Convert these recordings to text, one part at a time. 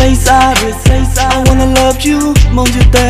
រីស្អាតឬស្រីស្អាត I wanna love you មកយូរទៅ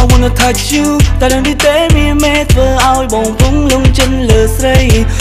I wanna touch you តែដឹងទីទេមានមេធ្វើឲ្យបងពងលងចិត្តលើស្រី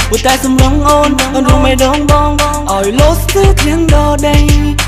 ព្រោះតែសំឡងអូនអូនរំមេដងបងឲ្យលោស្ទើធៀងដល់ដី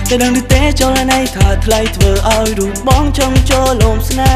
តែដឹងទីទេចូលណៃថាថ្លៃធ្វើឲ្យរូបបងចង់ចូលលំស្នេ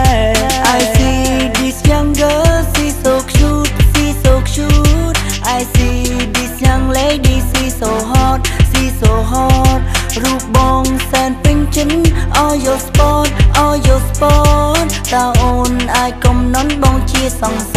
ហ៍ I see this young girl she's so cute she's so cute I see this young lady she's so hot she's so hot រូបបងសែន ពេញចិន all your sport all your sport តើអូនអាចកំណត់បងជាសង្សារ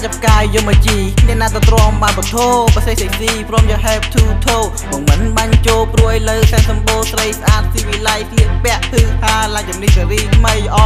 ចចាប់ផ្កាយយកមកជីអ្នកណាទៅទ្រាំបានបធោប្រសេះសេកស៊ីព្រមយក have to toe បងមិនបាញ់ចូលព្រួយលើសែនសម្បូរស្រីស្អាតស៊ីវិល័យស្លៀកពាក់គឺហាឡាយ៉ាងនេះសេរីថ្មីអ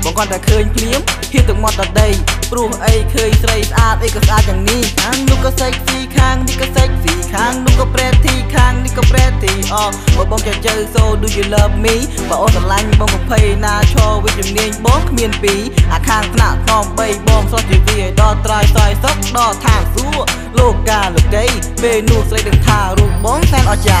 បងគាត់តែឃើញភ្លាមហ៊ានទឹកមាត់ដដីព្រោះអីឃើញស្រីស្អាតអីក៏ស្អាតយ៉ាងនេះខាងនោះក៏សេកស៊ីខាងនេះក៏សេកស៊ីខាងនោះក៏ប្រេធីខាងនេះក៏ប្រេធីអបើបងចង់ជើសូ do you love me បើអូនស្រឡាញ់បងក៏ភ័យណាឈរវិជ្ជនាញបងគ្មានពីរអាខាងថ្នាក់ថ្នម3បងស្រស់ជីវីឲ្យដល់ត្រាយត្រាយសក់ដល់ថាសួរលោកកាលោកីពេលនោះស្រីដឹងថារូបបងសែនអស្ចា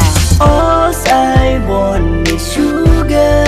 រ្យ Oh I want me sugar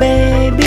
baby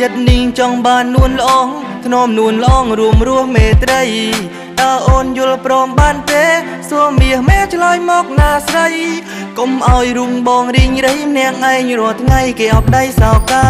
ចិត្តនាងចង់បាននួនល្អងធ្នមនួនល្អងរួមរស់មេត្រីតើអូនយល់ព្រមបានទេសួរមាសមេឆ្លើយមកណាស្រីកុំឲ្យរុងបងរីងរៃម្នាក់ឯងរាល់ថ្ងៃគេអបដៃសោកា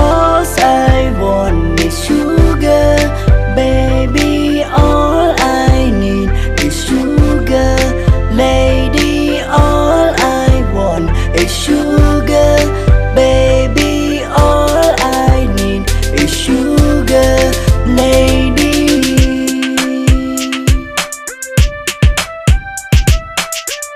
All I want is sugar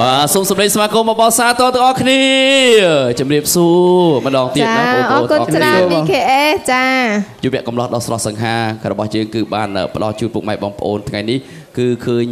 បាទសូមសម្ដែងស្វាគមន៍មកបោះសាទរទាំងអស់គ្នាជំរាបសួរម្ដងទៀតចាណាបងប្អអូរនគុណទាំងអស់ច្រើនគ្នា BKS ចាយុវកំឡោះដ៏ស្រស់សង្ហារបស់យើងគឺបានផ្ដល់ជូនពុកម៉ែបងប្អូនថ្ងៃនេះគឺឃើញ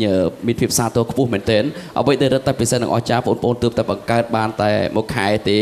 មានភាពសាទរខ្ពស់មែនទែនអ្វីដែលរឹតតែពិសេសនិងអស្ចារ្យបងប្អូនទើបតែបង្កើតបានតែមួយខែទេ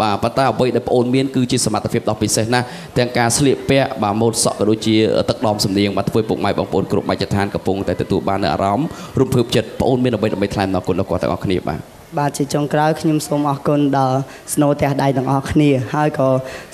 បាទប៉ុន្តែអ្វីដែលបងប្អូនមានគឺជាសមត្ថភាពដ៏ពិសេសណាស់ទាំងការស្លៀកពាក់បាទម៉ូតសក់ក៏ដូចជាទឹកដមសំនៀងបាទធ្វើពុកម៉ែបងប្អូនគ្រប់មជ្ឈដ្ឋានកំពុងតែទទួលបាននូវអារម្មណ៍រំភើបចិត្តបងប្អូនមានអ្វីដើម្បីថ្លែងអំណរគុណដល់គាត់ទាំងអស់គ្នាបាទ បាទជាចុងក្រោយខ្ញុំសូមអរគុណដល់ស្នូទះដៃទាំងអស់គ្នា ហើយក៏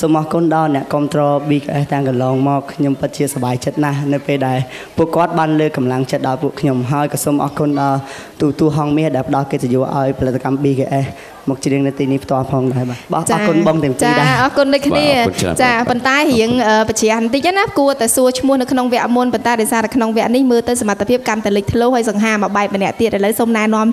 សូមអរគុណដល់អ្នកគ្រប់គ្រង BKS តាំងកន្លងមកខ្ញុំពិតជាសប្បាយចិត្តណាស់នៅពេលដែលពួកគាត់បានលើកកម្លាំងចិត្តដល់ពួកខ្ញុំហើយក៏សូមអរគុណដល់ទូទូហងមាសដែលផ្ដល់កិត្តិយសឲ្យផលិតកម្ម BKS មកច្រៀងនៅទីនេះផ្ទាល់ផងដែរបាទបាទអរគុណបងទាំងពីរចាដែរអរគុណដូចគ្នាបាទអរគុណច្រើនចាប៉ុន្តែរៀងអឺបច្រាស់បន្តិចណាគួរតែសួរឈ្មោះនៅក្នុងវគ្គមុនប៉ុន្តែដោយសារតែក្នុងវគ្គនេះមើលទៅសមត្ថភាពកាន់តែលេចធ្លោហើយសង្ហាមកបែបម្នាក់ទៀតឥឡូវសូមណែនាំ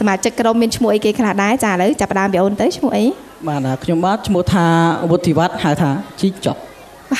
សមាជិកក្រុមមានឈ្មោះអីគេខ្លះដែរចាឥឡូវចាប់ផ្ដើមពីអូនទៅឈ្មោះអីបាទខ្ញុំបាទឈ្មោះថាវុฒิវត្តហៅថាជីងចប់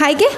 ហើយគេ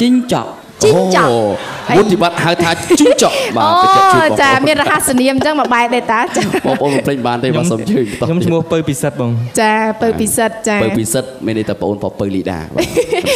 ជីងចប់ ជីងចក់អូវុฒิបត្តិហៅថាជីងចក់បាទអូបញ្ជាក់ជូនបងប្ចាអូនមានរហស្សនាមអញ្ចឹងមកបែបដែរតាចាបងប្អូនមិនភ្លេចបានទេបាទសូមជឿបន្តខ្ញុំឈ្មោះពៅពិសិដ្ឋបងចាពៅពិសិដ្ឋចាពៅពិសិដ្ឋមានន័យថាបងអូនពពៅលីដាបាទ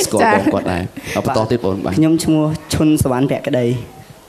ស្គាល់ចាបងគាត់ដែរហើយបន្តទៀតបងអូនបាទខ្ញុំឈ្មោះឈុនសវណ្ណភក្តី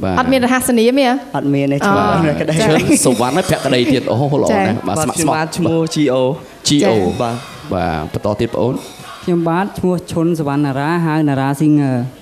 បាទអត់មានរហស្សនាមទេហ៎អត់មានទេឈ្មោះអូភក្តីឈិនសុវណ្ណហើយភក្តីទៀតអូល្អចាណាស់បាទស្ម័គ្រស្ម័គ្រឈ្មោះ GO GO បាទបាទបន្តទៀតបងអូនខ្ញុំបាទឈ្មោះឈុនសវណ្ណារាហៅនារាស៊ីងើប